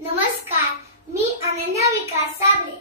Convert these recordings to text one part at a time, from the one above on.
नमस्कार मी अनन्या विकास साबळे.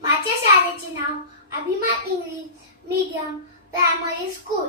माझ्या शाळेचे नाव अभिमान इंग्लिश मीडियम प्रायमरी स्कूल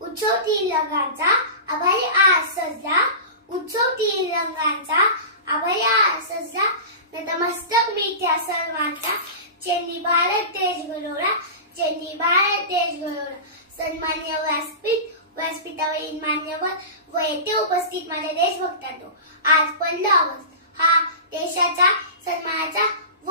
उत्सव तीन रंगांचा आभारी आज सजला उत्सव तीन रंगांचा आभारी आज सजला नतमस्तक मी त्या सर्वांचा. चेन्नी भारत देश घडवला. चेन्नी भारत देश घडवला. सन्मान्य व्यासपीठ व्यासपीठावरील मान्यवर व येथे उपस्थित माझ्या देशभक्तांनो आज पंधरा ऑगस्ट. हा देशाचा सन्मानाचा व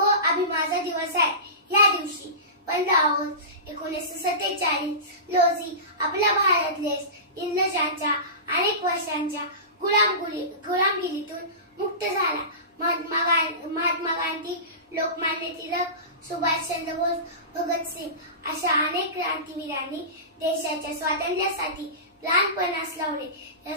अभिमानाचा दिवस आहे. या दिवशी पंधरा ऑगस्ट एकोणीसशे सत्तेचाळीस रोजी आपला भारत देश इंग्रजांच्या अनेक वर्षांच्या गुलामगिरी गुलामगिरीतून मुक्त झाला. महात्मा गांधी महात्मा गांधी लोकमान्य टिळक सुभाषचंद्र बोस भगतसिंग अशा अनेक क्रांतीवीरांनी देशाच्या स्वातंत्र्यासाठी लहानपणास लावले. या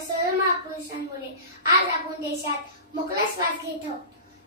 सर्व महापुरुषांमुळे आज आपण देशात मोकळा श्वास घेत आहोत.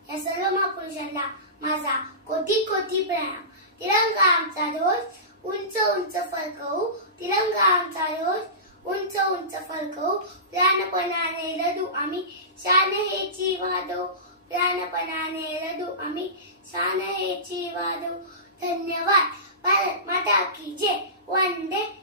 या सर्व महापुरुषांना माझा कोटी कोटी प्रणाम. तिरंगा आमचा रोज उंच उंच फरकवू. तिरंगा आमचा रोज उंच उंच फरकवू. प्राणपणाने रडू आम्ही. शान हे वादो. प्राणपणाने रडू आम्ही. शान हे वादो. धन्यवाद. भारत माता की जय. वंदे